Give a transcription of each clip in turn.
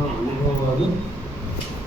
అనుభవాలు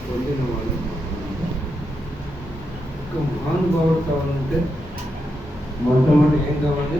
పొందిన వాళ్ళు ఒక మహానుభావుడు కావాలంటే మొట్టమొదటి ఏం కావాలి?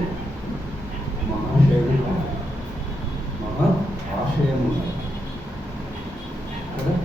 మహాశయం కావాలి మహా ఆశయం ఉండాలి కదా?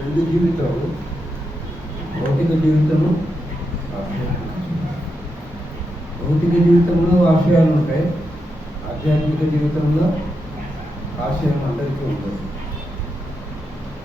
రెండు జీవితాలు. భౌతిక జీవితము ఆశయం భౌతిక జీవితంలో ఆశయాలు ఉంటాయి. ఆధ్యాత్మిక జీవితంలో ఆశయం అందరికీ ఉంటుంది.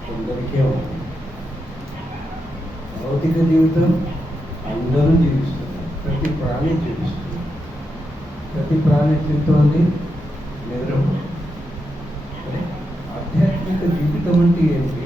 కొందరికే ఉంటుంది భౌతిక జీవితం అందరూ జీవిస్తున్నారు. ప్రతి ప్రాణి జీవిస్తుంది. ప్రతి ప్రాణి తింటోంది నిద్రపోతుంది ఆధ్యాత్మిక జీవితం అంటే ఏంటి?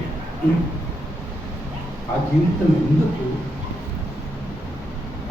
ఆ జీవితం ఎందుకు?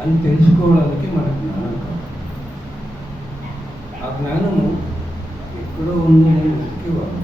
అని తెలుసుకోవడానికి మన జ్ఞానం కావాలి. ఆ జ్ఞానము ఎక్కడో ఉంది వెతికేవాడు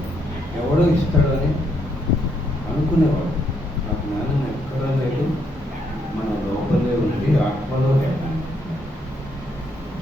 ఎవడో ఇస్తాడని అనుకునేవాడు. ఆ జ్ఞానం ఎక్కడా లేదు. మన లోపలే ఉంది ఆత్మలో లేదు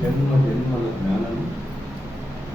జన్మ జన్మల జ్ఞానం.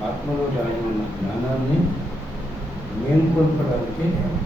ఆత్మలో దాగి ఉన్న జ్ఞానాన్ని మేల్కొల్పడానికి ధ్యానం.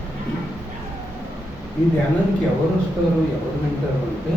ఈ ధ్యానానికి ఎవరు వస్తారు ఎవరు వింటారు అంటే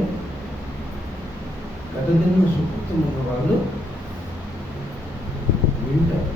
గత జన్మ సుకృతం ఉన్న వాళ్ళు వింటారు.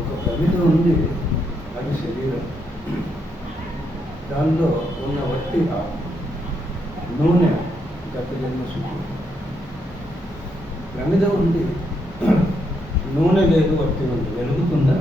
ఒక కవిత ఉంది అది శరీరం. దానిలో ఉన్న వట్టి నూనె గత జన్మ సుకృతం ప్రమిద ఉంది. నూనె లేదు వట్టి ఉంది. వెలుగుతుందా?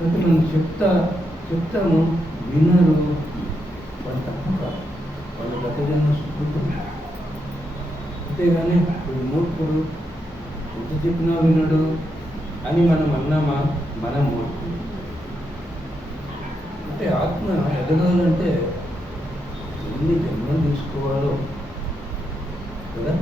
అంటే మనం చెప్తా చెప్తాము వినరు. వాళ్ళు తప్పక వాళ్ళు గత జన్మ సుకృతం అంతేగాని వీడు మూర్ఖుడు. ఎంత చెప్పినా వినడు అని మనం అన్నామా? మనం మూర్ఖుడు అంటే ఆత్మ ఎదగాలంటే ఎన్ని జన్మలు తీసుకోవాలో కదా?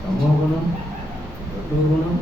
తమో గుణం రటు గుణం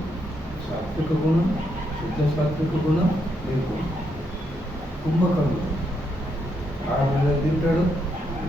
సాత్విక గుణం శుద్ధ సాత్విక గుణం నిర్గుణం కుంభకర్ణుడు ఆరు నెలలు తింటాడు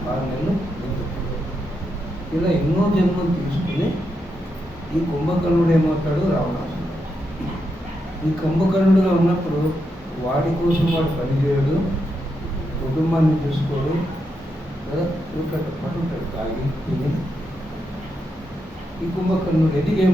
ఆరు నెలలు ఇలా ఎన్నో జన్మలు తీసుకుని ఈ కుంభకర్ణుడు ఏమవుతాడు? రావణాసుడు ఈ కుంభకర్ణుడుగా ఉన్నప్పుడు వాడి కోసం వాడు పనిచేయడు కుటుంబాన్ని చూసుకోడు. కదా? ఊరికట్ట పట్టుంటాడు తాగి తిని. ఈ కుంభకర్ణుడు ఎదిగి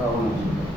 రావణాసుడు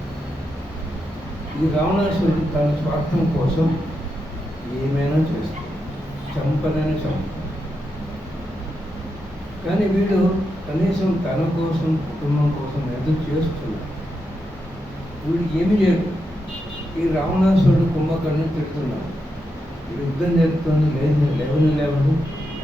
ఈ రావణాసుడు తన స్వార్థం కోసం ఏమైనా చేస్తాడు. చంపనైనా చంప కానీ వీడు కనీసం తన కోసం కుటుంబం కోసం ఎదురు చేస్తున్నాడు. వీడు ఏమి చేయడు ఈ రావణాసురుడు కుంభకర్ణుని తిడుతున్నాడు. యుద్ధం జరుగుతుంది లేదు లేవని లేవడు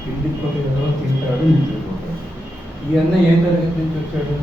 తిండికి పోతే ఎవరో తింటాడు నిద్రపోతాడు ఈ అన్న ఏ తరగతి నుంచి వచ్చాడు?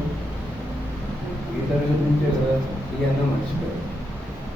ఈ తరగతి నుంచే కదా ఈ అన్న మర్చిపోయాడు.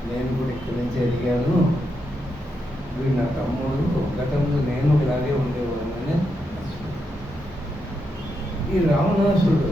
నేను కూడా ఇక్కడి నుంచి ఎదిగాను. వీడు నా తమ్ముడు గతంలో నేను ఇలాగే ఉండేవాడిని ఈ రావణాసుడు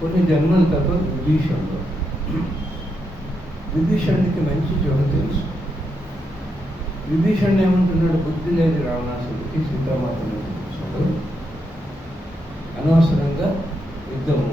కొన్ని జన్మల తర్వాత విభీషణలో విభీషణుడికి మంచి చెడు తెలుసు. విభీషణుడు ఏమంటున్నాడు? బుద్ధి లేదు రావణాసుడికి సీతామాత చూసాడు అనవసరంగా యుద్ధము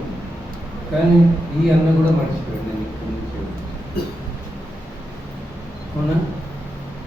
కానీ ఈ అన్న కూడా మర్చిపోయాడు నేను ఇక్కడి నుంచి అవునా?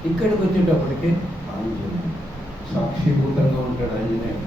ఇక్కడికి వచ్చేటప్పటికే ఆంజనేయుడు సాక్షిభూతంగా ఉంటాడు ఆంజనేయుడు.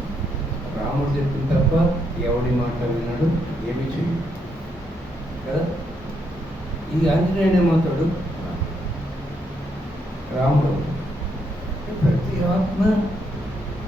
రాముడు చెప్పిన తప్ప ఎవడి మాట విన్నాడు ఏమి చెయ్యడు. కదా? ఈ ఆంజనేయుడు ఏమవుతాడు? రాముడు. ప్రతి ఆత్మ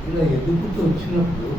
ఇలా ఎదుగుతూ వచ్చినప్పుడు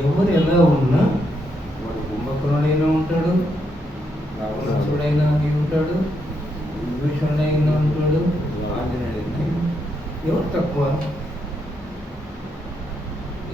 ఎవరు ఎలా ఉన్నా వాడు కుంభకరుణైనా ఉంటాడు రావణాసుడైనా అయి ఉంటాడు విభీషణుడైనా ఉంటాడు ఆంజనేయుడైనా ఎవరు తక్కువ?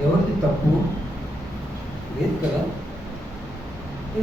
ఎవరిది తప్పు? లేదు కదా?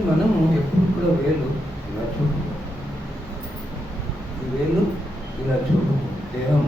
మనము ఎప్పుడు కూడా వేలు ఇలా చూడు ఈ వేలు ఇలా చూడు. దేహం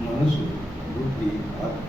మనసు బుద్ధి ఆత్మ.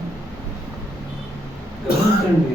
గమనించండి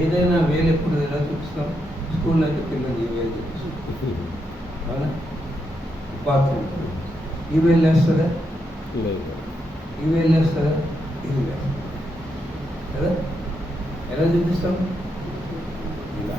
ఏదైనా వేలు ఎప్పుడు ఎలా చూపిస్తాం? స్కూల్లో అయితే పిల్లలు ఈ వేలు చూపిస్తాం అవునా? బాత్రూమ్ ఈ వేలు వేస్తుందా ఈ వేలు వేస్తుందా ఇది వేస్తుంది కదా? ఎలా చూపిస్తాం? ఇలా.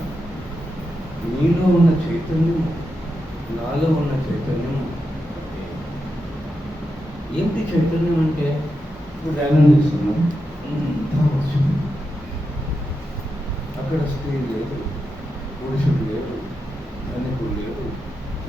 నీలో ఉన్న చైతన్యం నాలో ఉన్న చైతన్యం ఏంటి చైతన్యం అంటే? ధ్యానం చేస్తున్నాం. అక్కడ స్త్రీ లేదు పురుషుడు లేదు ధనికుడు లేదు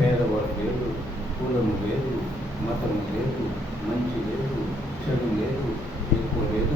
పేదవాడు లేదు కులము లేదు మతము లేదు మంచి లేదు చెడు లేదు ఎక్కువ లేదు.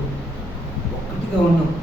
ఒక్కటిగా ఉన్నాం.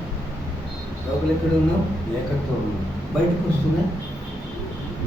లోపల ఎక్కడ ఉన్నాం? ఏకత్వం ఉన్నాం. బయటకు వస్తున్నా?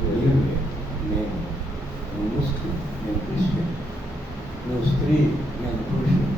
నేను నేను ముస్లిం నేను క్రిస్టియన్. నువ్వు స్త్రీ నేను పురుషుడు.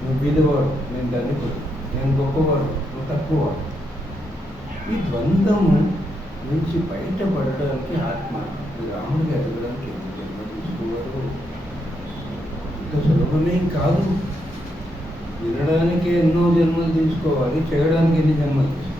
నువ్వు బీదవాడు నేను ధనికుడు. నేను గొప్పవాడు నువ్వు తక్కువవాడు. ఈ ద్వంద్వము నుంచి బయటపడడానికి ఆత్మ రాముడికి ఎదగడానికి జన్మ తీసుకోవాలి ఇంత సులభమేం కాదు. వినడానికి ఎన్నో జన్మలు తీసుకోవాలి చేయడానికి ఎన్ని జన్మలు తీసుకోవాలి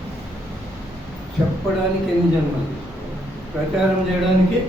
చెప్పడానికి ఎన్ని జన్మలు తీసుకోవాలి ప్రచారం చేయడానికి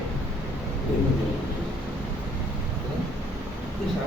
ఎన్ని జన్మలు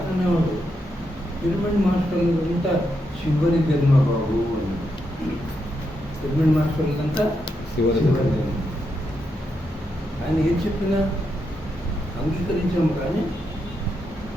ఈ సాధనవాడు పిరమిడ్ మాస్టర్లు అంతా చివరి జన్మ బాబు అని పిరమిడ్ మాస్టర్లంతా జన్మ. జన్మ ఆయన ఏం చెప్పినా అంగీకరించాము కానీ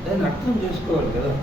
దాన్ని అర్థం చేసుకోవాలి కదా.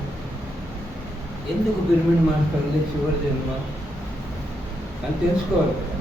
ఎందుకు పిరమిడ్ మాస్టర్లు చివరి జన్మ అని తెలుసుకోవాలి కదా.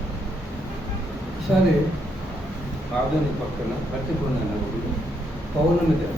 ఒకసారి ఆధునిక పక్కన ఊరు పౌర్ణమి దేవ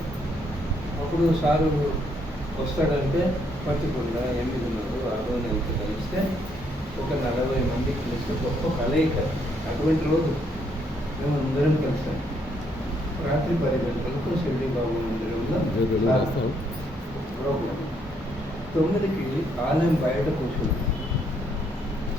అప్పుడు సారు వస్తాడంటే పత్తికొండ ఎనిమిదిన్నర ఆదోని అంతా కలిస్తే ఒక నలభై మంది కలిస్తే గొప్ప కలయిక. అటువంటి రోజు మేము అందరం కలిసాం. రాత్రి పది గంటలకు షిరిడి బాబు మందిరంలో. ప్రోగ్రాం తొమ్మిదికి ఆలయం బయట కూర్చున్నాం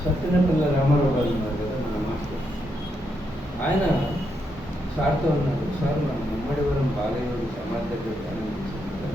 సత్యనపల్లి రామారావు గారు ఉన్నారు కదా మన మాస్టర్. ఆయన సార్తో ఉన్నారు సార్ మన ముమ్మడివరం బాలయ్యుడి సమాధి ధ్యానం చేసింది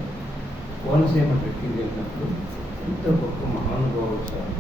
కోనసీమ ట్రెక్కింగ్ వెళ్ళినప్పుడు ఎంత గొప్ప మహానుభావుడు సార్.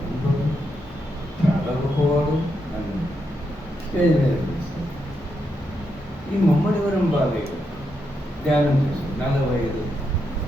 అనుభవం చాలా గొప్పవాడు అని స్టేజ్ మీద ఈ ముమ్మడివరం బాలయ్య ధ్యానం చేశారు నలభై ఐదు.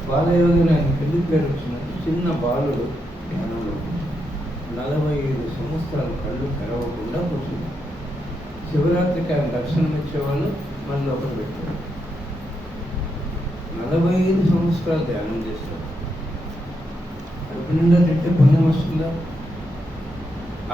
బాలయోగిన ఆయన పెళ్ళి పేరు వచ్చినట్టు చిన్న బాలుడు ధ్యానంలో నలభై ఐదు సంవత్సరాలు కళ్ళు తెరవకుండా కూర్చున్నారు శివరాత్రికి ఆయన దర్శనం ఇచ్చేవాళ్ళు మన లోపల పెట్టారు. నలభై ఐదు సంవత్సరాలు ధ్యానం చేశారు. కడుపు నిండా తింటే పుణ్యం వస్తుందా?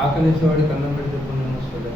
ఆకలేసేవాడికి అన్నం పెడితే పుణ్యం వస్తుందా?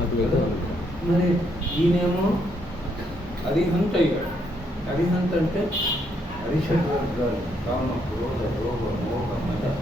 ఆత్మీయత. మరి ఈయనేమో అరిహంత అయ్యాడు. అరిహంత అంటే అరిషడ్ వర్గాలు కామ క్రోధ రోగ మోహ మద.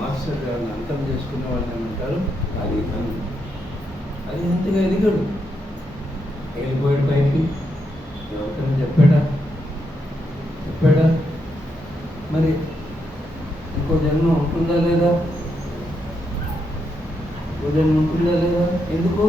మాస్టర్ గారిని అంతం చేసుకున్న వాళ్ళు ఏమంటారు? అరిహంత అరిహంతగా ఎదిగాడు? వెళ్ళిపోయాడు పైకి. ఎవరికైనా చెప్పాడా? చెప్పాడా? మరి ఇంకో జన్మ ఉంటుందా లేదా? ఇంకో జన్మ ఉంటుందా లేదా? ఎందుకు?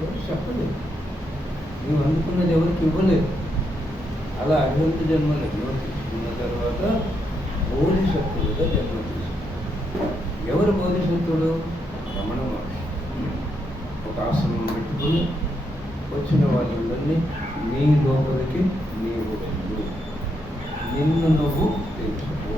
ఎవరు చెప్పలేదు. నువ్వు అందుకున్నది ఎవరికి ఇవ్వలేదు. అలా అభివృద్ధ జన్మలు ఎవరు తీసుకున్న తర్వాత బోధిసత్వుడుగా జన్మ తీసుకున్నాడు ఎవరు బోధిసత్తుడు రమణ మహర్షి ఒక ఆశ్రమం పెట్టుకుని వచ్చిన వాళ్ళందరినీ నీ లోపలికి నీవు వెళ్ళు నిన్ను నువ్వు తెలుసుకో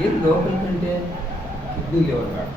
ఏం లోపలికంటే కిడ్నీ ఎవరు కాదు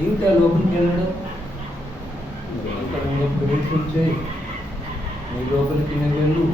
ఏమిటి ఆ లోపలికి వెళ్ళడం? ప్రవేశించే నీ లోపలికి నేను వెళ్ళు.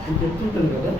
అని చెప్తుంటాను కదా.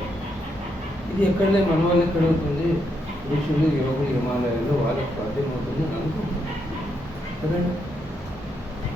ఇది ఎక్కడలే మన వాళ్ళు ఎక్కడ అవుతుంది ఋషులు యోగులు హిమాలయాల్లో వాళ్ళకి సాధ్యమవుతుంది అని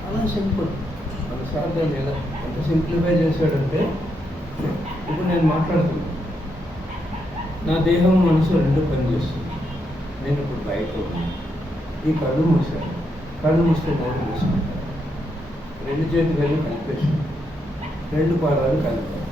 అలా సింపుల్. మన సాధ్యం లేదా ఎలా ఎంత సింప్లిఫై చేశాడంటే ఇప్పుడు నేను మాట్లాడుతున్నాను నా దేహం మనసు రెండు పనిచేస్తుంది నేను ఇప్పుడు బయట ఈ కళ్ళు మూసాను కళ్ళు మూస్తే నోరు మూసుకుంటాను రెండు చేతి వేలు కలిపేసి రెండు పాదాలు కలిపాను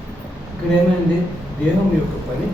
ఇక్కడ ఏమైంది? దేహం యొక్క పని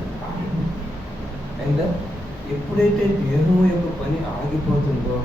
అండ్ ఎప్పుడైతే దేహం యొక్క పని ఆగిపోతుందో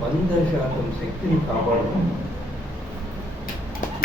వంద శాతం శక్తిని కాపాడుతుంది.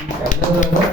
ఈ కళ్ళ ద్వారా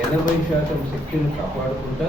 ఎనభై శాతం శక్తిని కాపాడుకుంటా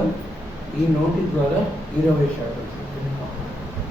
ఈ నోటి ద్వారా ఇరవై శాతం శక్తిని కాపాడుకుంటాం.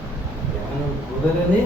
ధ్యానం కుదరని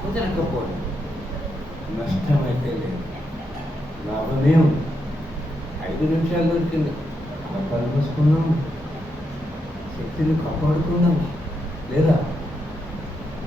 కుదరకపోవడం నష్టమైతే లేదు. లాభమే ఉంది. ఐదు నిమిషాలు దొరికింది. అలా కళ్ళు శక్తిని కాపాడుకున్నాము లేదా?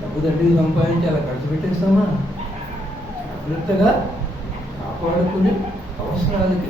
డబ్బు దండికి సంపాదించి అలా ఖర్చు పెట్టేస్తామా? జాగ్రత్తగా కాపాడుకుని అవసరాలకి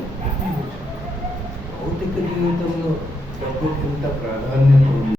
భౌతిక జీవితంలో డబ్బుకి ఇంత ప్రాధాన్యత ఉంది.